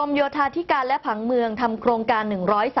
รมโยธาธิการและผังเมืองทำโครงการ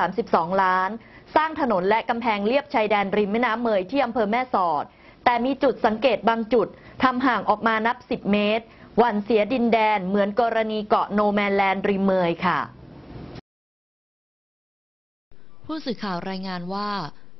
132 ล้าน สร้างถนนและกำแพงเลียบชายแดนริมแม่น้ำเมยที่อำเภอแม่สอด แต่มีจุดสังเกตบางจุดทำห่างออกมานับ 10 เมตร หวั่นเสียดินแดนเหมือนกรณีเกาะโนแมนแลนด์ริมเมยค่ะ ผู้สื่อข่าวรายงานว่า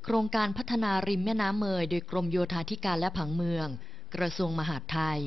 โครงการพัฒนาริมแม่น้ำเมย โดยกรมโยธาธิการและผังเมือง กระทรวงมหาดไทย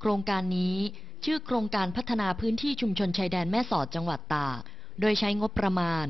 โครงการนี้ ชื่อโครงการพัฒนาพื้นที่ชุมชนชายแดนแม่สอดจังหวัดตาก โดยใช้งบประมาณ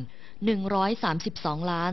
132ล้าน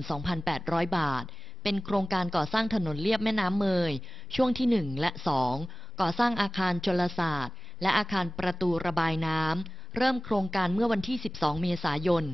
292,800 บาท เป็นโครงการก่อสร้างถนนเลียบแม่น้ำเมย ช่วงที่ 1 และ 2 ก่อสร้างอาคารชลศาสตร์ และอาคารประตูระบายน้ำ เริ่มโครงการเมื่อวันที่ 12 เมษายน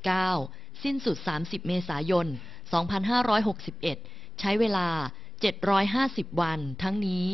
2559 สิ้นสุด 30 เมษายน 2561 ใช้เวลา 750 วัน ทั้งนี้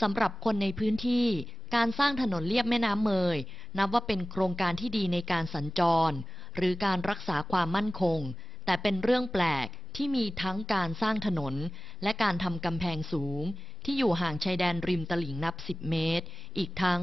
สำหรับคนในพื้นที่การสร้างถนนเลียบแม่น้ำเมย นับว่าเป็นโครงการที่ดีในการสัญจร หรือการรักษาความมั่นคง แต่เป็นเรื่องแปลกที่มีทั้งการสร้างถนน และการทำกำแพงสูง ที่อยู่ห่างชายแดนริมตลิ่งนับ 10 เมตร อีกทั้ง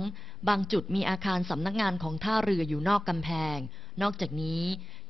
บางจุดมีอาคารสำนักงานของท่าเรืออยู่นอกกำแพง นอกจากนี้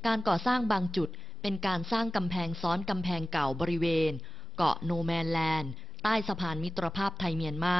การก่อสร้างบางจุดเป็นการสร้างกำแพงซ้อนกำแพงเก่าบริเวณ เกาะโนแมนแลนด์ ใต้สะพานมิตรภาพไทยเมียนมา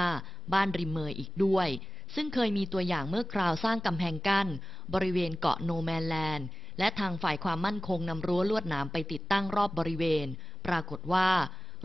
บ้านริมเมยอีกด้วย ซึ่งเคยมีตัวอย่างเมื่อคราวสร้างกำแพงกั้น บริเวณเกาะโนแมนแลนด์ และทางฝ่ายความมั่นคงนำรั้วลวดหนามไปติดตั้งรอบบริเวณ ปรากฏว่า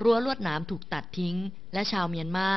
รั้วลวดหนามถูกตัดทิ้ง และชาวเมียนมา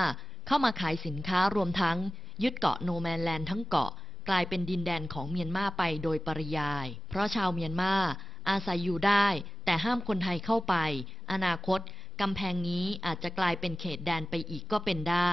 เข้ามาขายสินค้ารวมทั้ง ยึดเกาะโนแมนแลนด์ทั้งเกาะกลายเป็นดินแดนของเมียนมาไปโดยปริยาย เพราะชาวเมียนมาอาศัยอยู่ได้ แต่ห้ามคนไทยเข้าไป อนาคต กำแพงนี้อาจจะกลายเป็นเขตแดนไปอีกก็เป็นได้